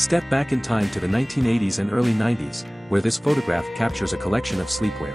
Step back in time to the 1980s and early 90s, where this photograph captures a collection of sleepwear.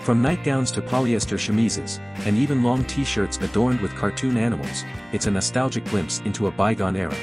From nightgowns to polyester chemises, and even long t-shirts adorned with cartoon animals, it's a nostalgic glimpse into a bygone era.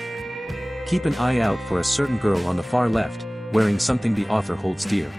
Keep an eye out for a certain girl on the far left, wearing something the author holds dear.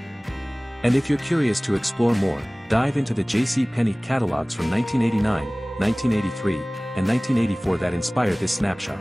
And if you're curious to explore more, dive into the J.C. Penney catalogs from 1989, 1983, and 1984 that inspired this snapshot.